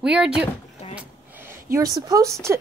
We are do. Darn it. You're supposed to.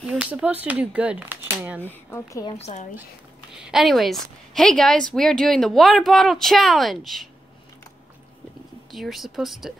You're supposed to do good, Cheyenne. Okay, I'm sorry. Anyways, hey guys, we are doing the water bottle challenge. You're supposed to.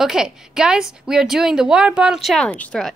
Okay, guys, we are doing the water bottle challenge. Throw it.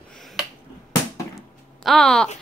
Ah,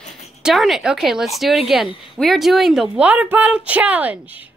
darn it. Okay, let's do it again. We are doing the water bottle challenge.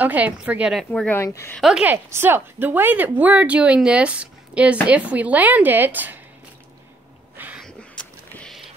Okay, forget it. We're going. Okay, so the way that we're doing this is if we land it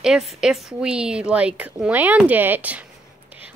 if if we like land it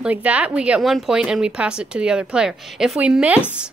like that, we get one point and we pass it to the other player. If we miss,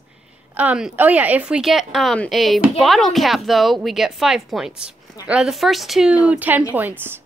um, oh yeah, if we get um, a get bottle cap though, we get five points. Uh, the first two, No ten gonna get it. points.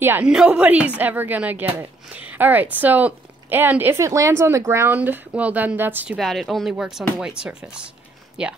Yeah, nobody's ever gonna get it. All right, so and if it lands on the ground, well then that's too bad. It only works on the white surface. Yeah.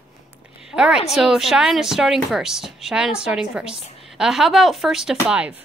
All on so Cheyenne is starting first. Cheyenne is starting first. Uh, how about first to five?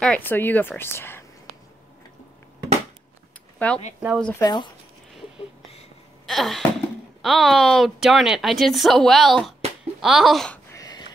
All right, so you go first. Well, that was a fail. Ugh. Oh, darn it. I did so well. Oh.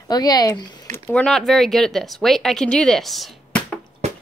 Okay. We're not very good at this. Wait, I can do this.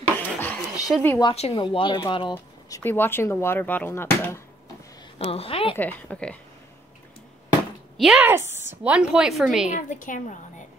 Should be watching the water Yeah. bottle. Should be watching the water bottle, not the. Oh, What? okay, okay. Yes! One point for me. have the camera on it.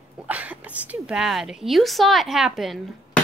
That's too bad. You saw it happen.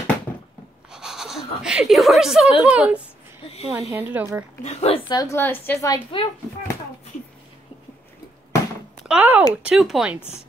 you were so So close. Come on, hand it over. That was so close. Just like. Oh, two points.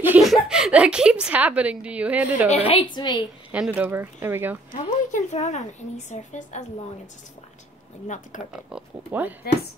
that keeps happening to you. Hand it over. It hates me. Hand it over. There we go. How about we can throw it on any surface as long as it's flat, like not the carpet. Oh, What? Like this.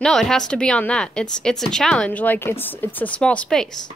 No, it has to be on that. It's it's a challenge. Like it's it's a small space.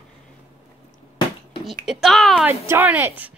Y- it- Ah, darn it!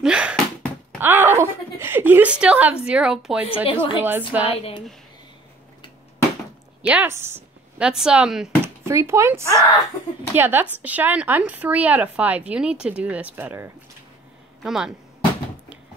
oh, you still have zero points. I it just likes realized that. sliding. Yes, that's um three points. Ah! Yeah, that's Shine. I'm three out of five. You need to do this better. Come on.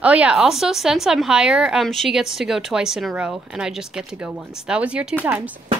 Oh yeah. Also, since I'm higher, um, she gets to go twice in a row, and I just get to go once. That was your two times.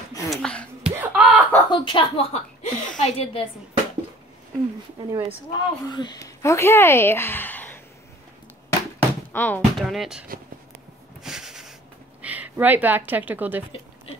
oh come on! I did this and flipped. Anyways. Whoa! Okay. Oh darn it. Right back. Technical diff.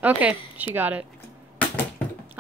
Okay, she got it.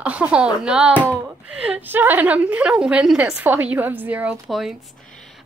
Oh no, Sean, I'm gonna win this while you have zero points.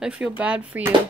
I feel bad for you.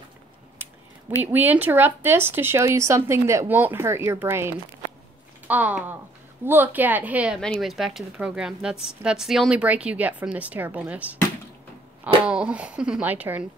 We we interrupt this to show you something that won't hurt your brain. Aw, look at him. Anyways, back to the program. That's that's the only break you get from this terribleness. Oh, my turn.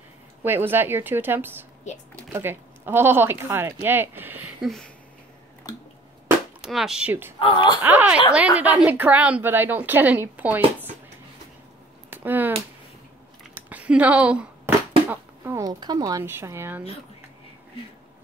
Wait, was that your two attempts? Yes. Okay. Oh, I caught it. Yay. Ah, shoot. Oh, Ah, it landed on the ground, but I don't get any points. Uh, no. Oh, oh, come on, Cheyenne.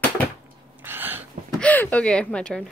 okay, my turn.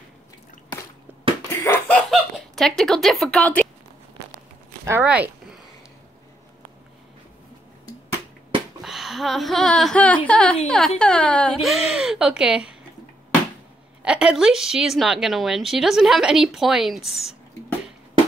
Technical difficulty. All right. okay. A- At least she's not gonna win. She doesn't have any points. no.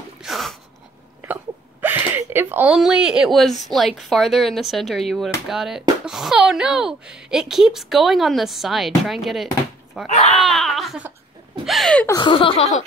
If only it was like farther in the center, you would have got it. Oh no! It keeps going on the side. Try and get it far. Ah!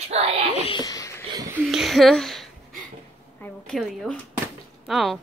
I will kill you. oh.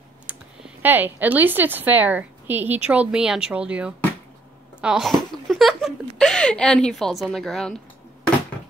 Hey, at least it's fair. He he trolled me and trolled you. Oh. and he falls on the ground.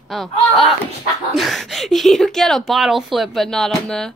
Oh. Ah. you get a bottle flip, but not on the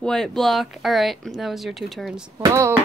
white block. Alright, that was your two turns. Whoa.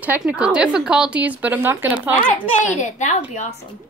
Technical Oh. difficulties, but I'm not gonna If pause that it this made time. it. That would be awesome.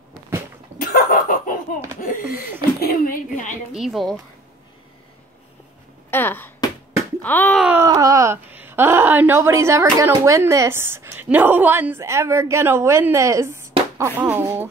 made behind him. Evil. Ah. Ah! Ah! Nobody's ever gonna win this. No one's ever gonna win this. Oh.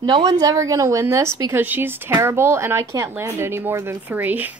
No one's ever gonna win this because she's terrible and I can't land any more than three.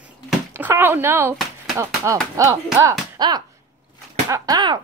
Oh no! Oh, oh, oh, oh, oh! Oh, ow!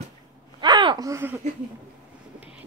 Ow!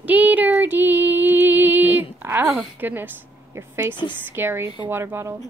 Dee dee! Oh, goodness. Your face is scary, the water bottle.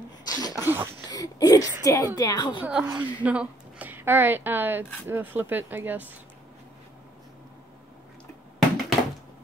Oh, It's dead now. oh no. All right, uh, uh, flip it, I guess.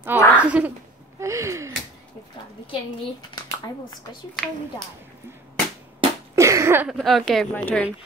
Oh. You've got to be kidding me. I will squish you till you die. okay, my turn.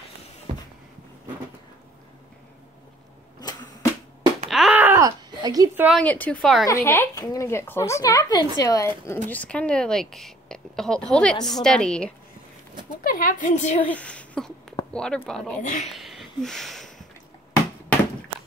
Ah! I keep throwing it too far. I'm gonna heck? get. I'm gonna get closer. What happened to it? Just kind of like hold, hold Hold it on, hold steady. What could happen to it? Water bottle. Okay,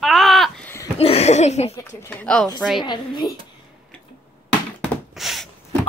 Ah! I get your turn. Oh, Just right. You're ahead of me.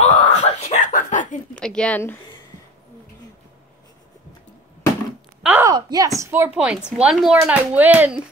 Oh, God! Again. Oh yes, four points. One more and I win.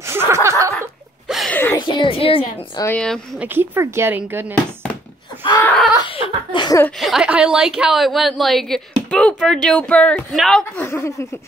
I You're- you're- oh yeah, I keep forgetting. Goodness. I, I like how it went like booper duper. Nope.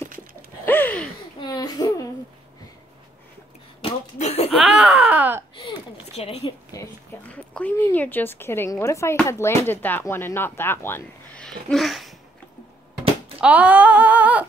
Nope. ah! I'm just kidding. There you go. What do you mean you're just kidding? What if I had landed that one and not that one? oh!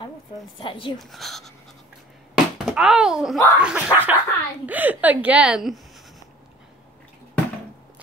I will throw this at you. Oh! Again.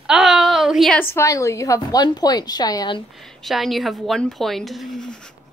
Oh, yes, finally. You have one point, Cheyenne. Cheyenne, you have one point.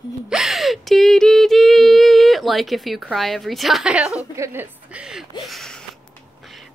Dee dee dee. Like if you cry every time. Oh, goodness.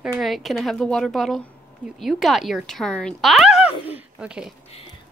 Alright, can I have the water bottle? You, you got your turn. Ah! Okay.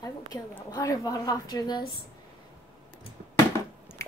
I will kill that water bottle after this.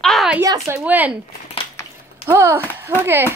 Ah, yes, I win. Oh, okay.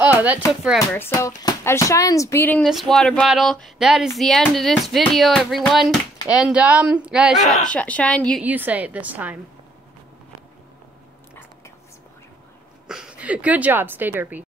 Oh, that took forever. So, as Cheyenne's beating this water bottle, that is the end of this video, everyone. And, um, uh, Sh- Sh- Cheyenne, you, you say it this time. I will kill this water bottle. Good job. Stay derpy.